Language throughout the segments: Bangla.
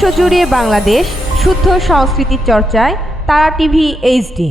বিশ্বজুড়ে বাংলাদেশ শুদ্ধ সংস্কৃতির চর্চায় তারা টিভি এইচডি।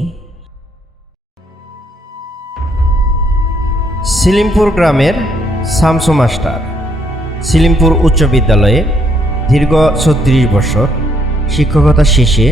সিলিমপুর গ্রামের শামসু মাস্টার, সিলিমপুর উচ্চ বিদ্যালয়ে দীর্ঘ ছত্রিশ বছর শিক্ষকতা শেষে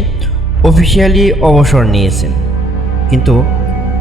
অফিসিয়ালি অবসর নিয়েছেন, কিন্তু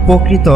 প্রকৃত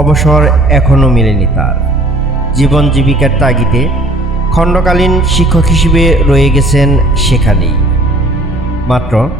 অবসর এখনও মেলেনি তার। জীবন জীবিকার তাগিদে খণ্ডকালীন শিক্ষক হিসেবে রয়ে গেছেন সেখানেই। মাত্র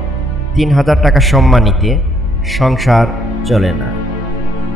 তিন হাজার টাকা সম্মানিতে সংসার চলে না।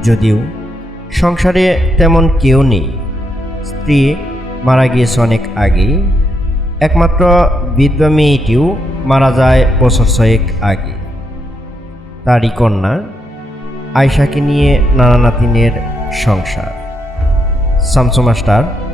যদিও সংসারে তেমন কেউ নেই। স্ত্রী মারা গিয়েছে অনেক আগেই। একমাত্র বিধবা মেয়েটিও মারা যায় বছর ছয়েক আগে। তারই কন্যা আয়শাকে নিয়ে নানা নাতিনের সংসার। শামসু মাস্টার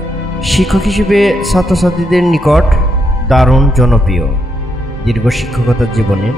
শিক্ষক হিসেবে ছাত্রছাত্রীদের নিকট দারুণ জনপ্রিয়। দীর্ঘ শিক্ষকতার জীবনে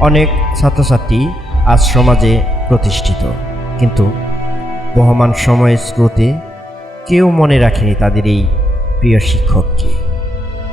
অনেক ছাত্রছাত্রী আজ সমাজে প্রতিষ্ঠিত। কিন্তু বহমান সময়ের স্রোতে কেউ মনে রাখেনি তাদের এই প্রিয় শিক্ষককে।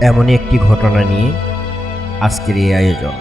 এমনই একটি ঘটনা নিয়ে আজকের এই আয়োজন।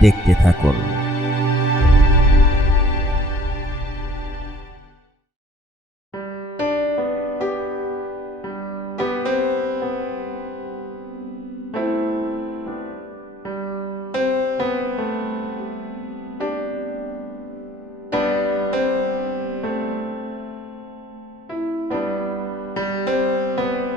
দেখতে থাকুন।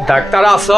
ডাক্তার আস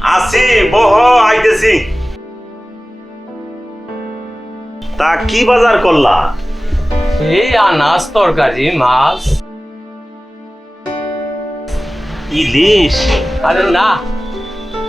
আছি বহ আইতেছি। তা কি বাজার করলা? এই আনাজ তরকারি মাছ। ইলিশ। আরে না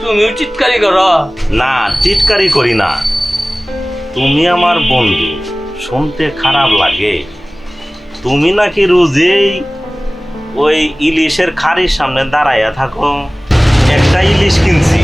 তুমিও চিৎকারি কর। না চিটকারি করি না। তুমি আমার বন্ধু শুনতে খারাপ লাগে। তুমি নাকি রোজেই ওই ইলিশের খাড়ির সামনে দাঁড়াইয়া থাকো। একটা ইলিশ কিনছি।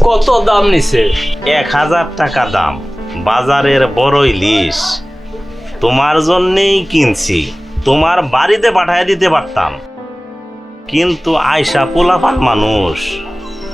কত দাম নিছে? এক হাজার টাকা দাম। বাজারের বড় ইলিশ। তোমার জন্যেই কিনছি। তোমার বাড়িতে পাঠায় দিতে পারতাম। কিন্তু আয়সা পোলাপান মানুষ।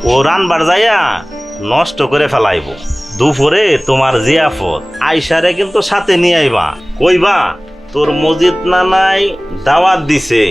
ও রানবার যাইয়া নষ্ট করে ফেলাইব। দুপুরে তোমার জিয়াফত। আয়সারে কিন্তু সাথে নিয়ে আইবা। কইবা তোর মজিদ নানাই দাওয়াত দিছে।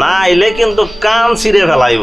না আইলে কিন্তু কান ছিঁড়ে ফেলাইব।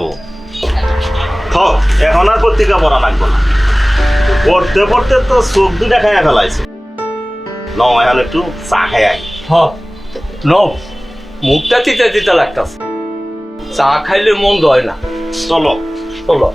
থক এখন আর পত্রিকা পড়া লাগবে না। পড়তে পড়তে তো চোখ দুটা খাইয়া ফেলাইছে। ন এখন একটু চা খাই হ নো মুখটা তিতে তিতে লাগতাছে। চা খাইলে মন্দ হয় না। চলো। চলো।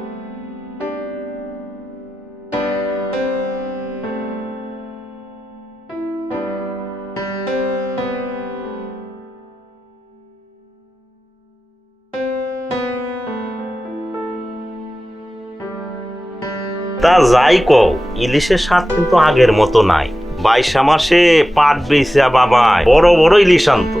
তা যাই কও ইলিশের স্বাদ কিন্তু আগের মতো নাই। বাইশা মাসে পাট বেচা বাবাই বড় বড় ইলিশ আনতো।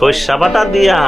সর্ষাবাটা দিয়া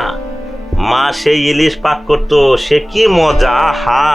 মা সেই ইলিশ পাক করতো সে কি মজা হা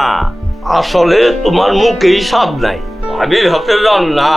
আসলে তোমার মুখেই স্বাদ নাই। ভাবির হাতের রান্না।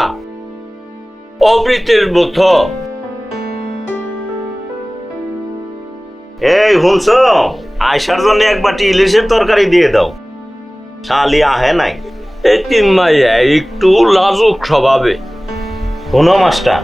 অবৃতের বোধ এই শুনছ? আয়সার জন্য এক বাটি ইলিশের তরকারি দিয়ে দাও। শালি আহে নাই। এই তিন মাইয়া একটু লাজুক স্বভাবে। শোনো মাস্টার।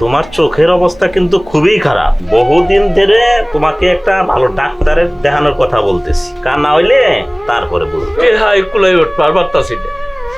তোমার চোখের অবস্থা কিন্তু খুবই খারাপ। বহুদিন ধরে তোমাকে একটা ভালো ডাক্তারের দেখানোর কথা বলতেছি। কার না হইলে তারপরে বলব। হাই কুলাই উঠবার পারতাছি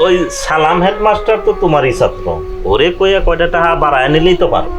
ওই সালাম হেডমাস্টার তো তোমারই ছাত্র। ওরে কইয়া কয়টা টাকা বাড়ায় নিলেই তো পারো।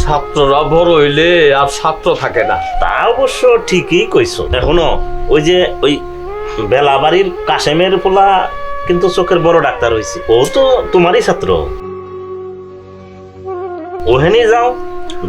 ছাত্ররা বড় হইলে আর ছাত্র থাকে না। তা অবশ্য ঠিকই কইছো। এখনও ওই যে ওই বেলাবাড়ির কাশেমের পোলা কিন্তু চোখের বড় ডাক্তার হয়েছে ও তো তোমারই ছাত্র। ওহেনি যাও,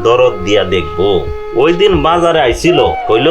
দরদ দিয়া দেখব। ওই দিন বাজারে আইছিল, কইল,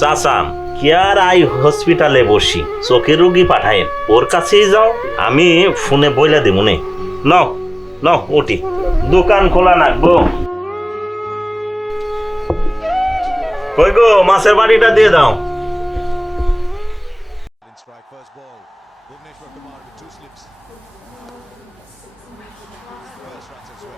চাচা, কেয়ার আই হসপিটালে বসি? চোখের রুগী পাঠায়েন। ওর কাছেই যাও, আমি ফোনে বইলা দেবো নে। নাও ওটি। দোকান খোলা রাখব কই গো মাছের বাড়িটা দিয়ে দাও।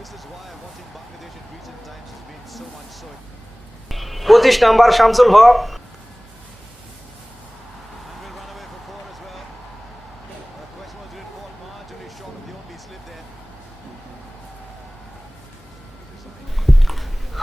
This is why watching Bangladesh in recent times has been so much so. পঁচিশ নাম্বার শামসুল হক?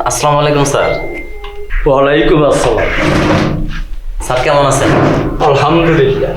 আসসালামু আলাইকুম স্যার। ওয়ালাইকুম আসসালাম। স্যার কেমন আছেন? আলহামদুলিল্লাহ।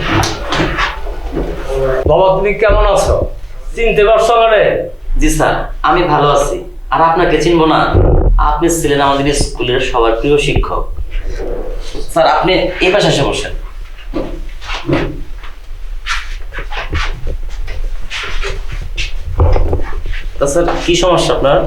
বাবা তুমি কেমন আছো? চিনতে পারছ আমারে জি স্যার আমি ভালো আছি। আর আপনাকে চিনবো না? আপনি ছিলেন আমাদের স্কুলের সবার প্রিয় শিক্ষক। স্যার আপনি এ পাশে এসে বসেন। তা স্যার কি সমস্যা আপনার?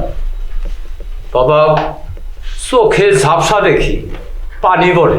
বাবা চোখে ঝাপসা দেখি পানি পড়ে।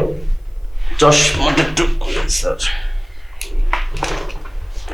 চশমাটা একটু স্যার।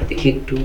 দেখি একটু।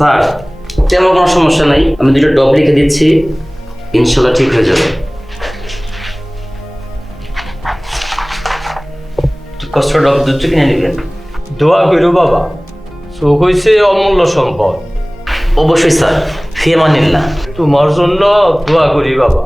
স্যার তেমন কোনো সমস্যা নাই। আমি দুটো ডব লিখে দিচ্ছি ইনশাল্লাহ ঠিক হয়ে যাবে। কষ্ট ডব দুটো কিনে নেবেন। দোয়া করো বাবা। চোখ হয়েছে অমূল্য সম্পদ। অবশ্যই স্যার ফিয়ামানিল্লাহ তোমার জন্য দোয়া করি বাবা।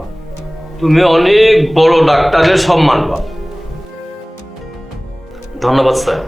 তুমি অনেক বড় ডাক্তারের সম্মান পাও। ধন্যবাদ স্যার।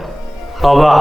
বাবা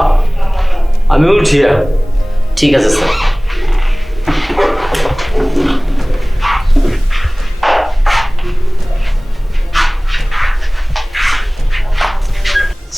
আমি উঠিয়া ঠিক আছে, স্যার।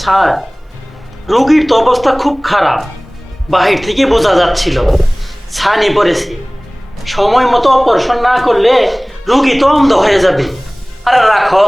স্যার, রোগীর তো অবস্থা খুব খারাপ। বাহির থেকে বোঝা যাচ্ছিল, ছানি পড়েছে। সময় মতো অপারেশন না করলে রোগী তো অন্ধ হয়ে যাবে। আরে রাখো,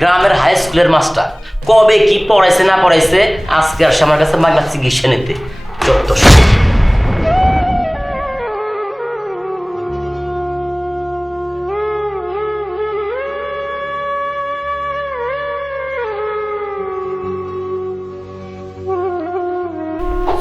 গ্রামের হাই স্কুলের মাস্টার কবে কি পড়াইছে না পড়াইছে, আজকে আসে আমার কাছে বাংলা চিকিৎসা নিতে। যত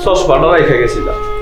চশমাটা রেখে গেছিলাম।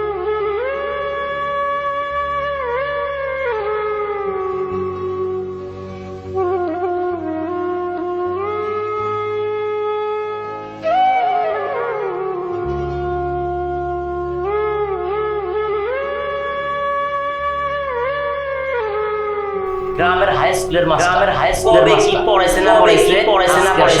স্কুলের মাস্টার। গ্রামের হাই স্কুলের কবে কি পড়াইছে না পড়াইছে পড়াইছে না পড়াইছে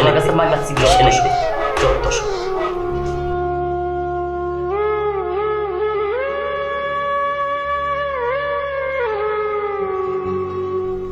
আমার কাছে বাংলা চিকিৎসা নিতে যত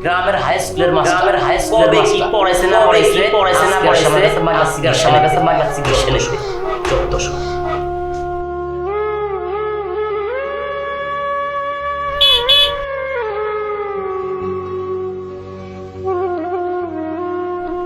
গ্রামের হাই স্কুলের মাস্টার। গ্রামের হাই স্কুলের কি পড়াইছে না পড়াইছে পড়াইছে না পড়াইছে আমার কাছে বাংলা চিকিৎসা নিতে যত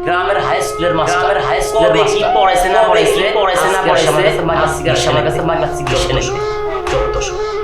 গ্রামের হাই স্কুলের মাস্টার গ্রামের হাই স্কুলের কি পড়াইছে না পড়াইছে পড়াইছে না পড়াইছে আমার কাছে আমার কাছে বাংলা চিকিৎসা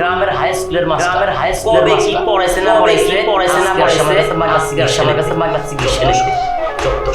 গ্রামের হাই স্কুলের মাস্টার গ্রামের হাই স্কুলের কি পড়াইছে না পড়াইছে পড়াইছে না পড়াইছে আমার কাছে আমার কাছে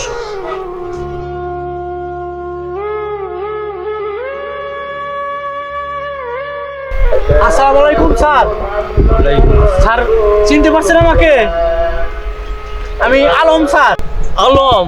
সব আসসালামু আলাইকুম স্যার। স্যার চিনতে পারছেন আমাকে? আমি আলম স্যার। আলম।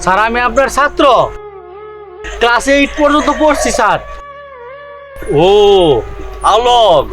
স্যার আমি আপনার ছাত্র। ক্লাস এইট পর্যন্ত পড়ছি স্যার। ও, আলম,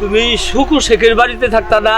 তুমি সুকু শেখের বাড়িতে থাকতা না?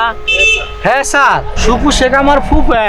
হ্যাঁ স্যার সুকু শেখ আমার ফুফে।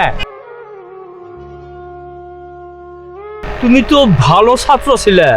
তুমি তো ভালো ছাত্র ছিলে।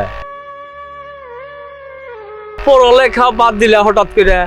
পড়ালেখা বাদ দিলে হঠাৎ করে।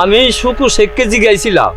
আমি সুকু শেখকে জিগাইছিলাম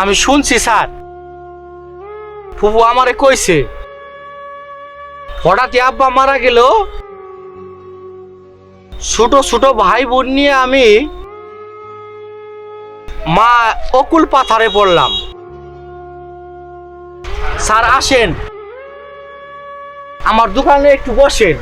আমি শুনছি স্যার। ফুফু আমারে কইছে হঠাৎ আব্বা মারা গেল? ছোট ছোট ভাই বোন নিয়ে আমি মা অকুল পাথারে পড়লাম। স্যার, আসেন। আমার দোকানে একটু বসেন।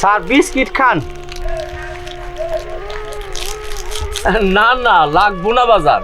স্যার, বিস্কিট খান। না না লাগবো না বাজার।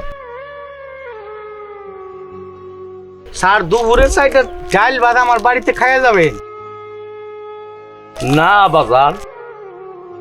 স্যার দুপুরের সাইডে ডাইল ভাত আমার বাড়িতে খাইয়া যাবে। না বাজার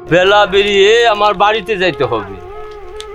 বেলা বেরিয়ে আমার বাড়িতে যাইতে হবে।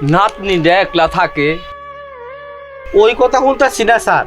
নাতনি একলা থাকে। ওই কথা শুনতেছি না স্যার।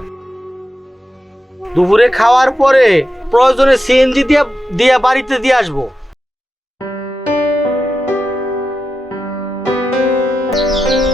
দুপুরে খাওয়ার পরে প্রয়োজনে সিএনজি দিয়ে দিয়ে বাড়িতে দিয়ে আসব।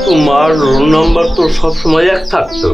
তোমার রোল নাম্বার তো সবসময় এক থাকতো।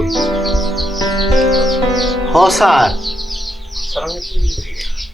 হ স্যার।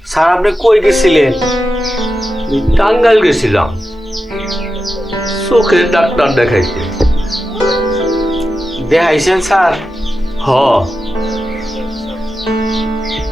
স্যার আপনি কই গেছিলেন? টাঙ্গাইল গেছিলাম। চোখের ডাক্তার দেখাইতে দেখাইছেন স্যার? হ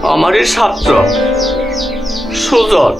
আমারই ছাত্র। সুজন।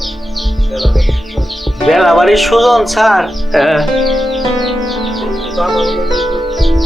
বেলাবাড়ির সুজন স্যার। হ্যাঁ।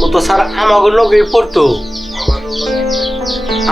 ও তো স্যার আমাকে লোকে পড়তো।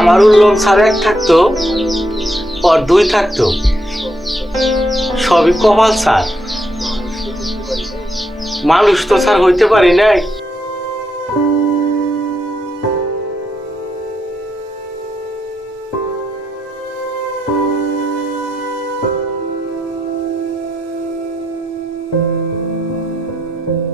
আমার উল্লম স্যার এক থাকতো আর দুই থাকতো। সবই কপাল স্যার। মানুষ তো স্যার হইতে পারি নাই।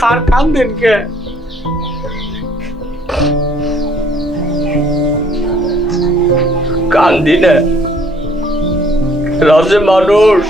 স্যার কান্দেন কে? কান্দি না। রাজে মানুষ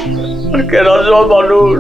কে রাজা মানুষ?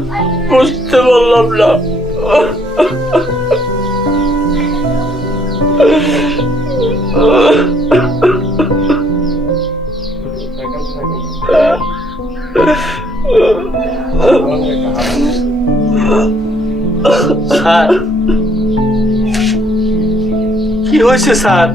বুঝতে পারলাম না। স্যার হয়েছে, স্যার।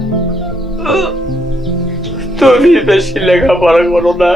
তুমি বেশি লেখাপড়া করো না।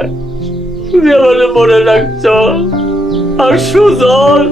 তুমি আমাকে মনে রাখছ। আর সুজন।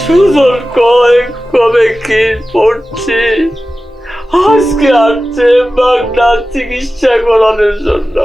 সুজন কয়, কবে কি পড়ছি? আজকে আসছে বাগদা চিকিৎসা করানোর জন্য।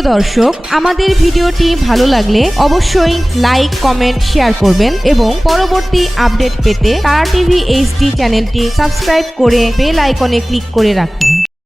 প্রিয় দর্শক, আমাদের ভিডিওটি ভালো লাগলে অবশ্যই লাইক, কমেন্ট, শেয়ার করবেন এবং পরবর্তী আপডেট পেতে তারা টিভি এইচডি চ্যানেলটি সাবস্ক্রাইব করে বেল আইকনে ক্লিক করে রাখুন।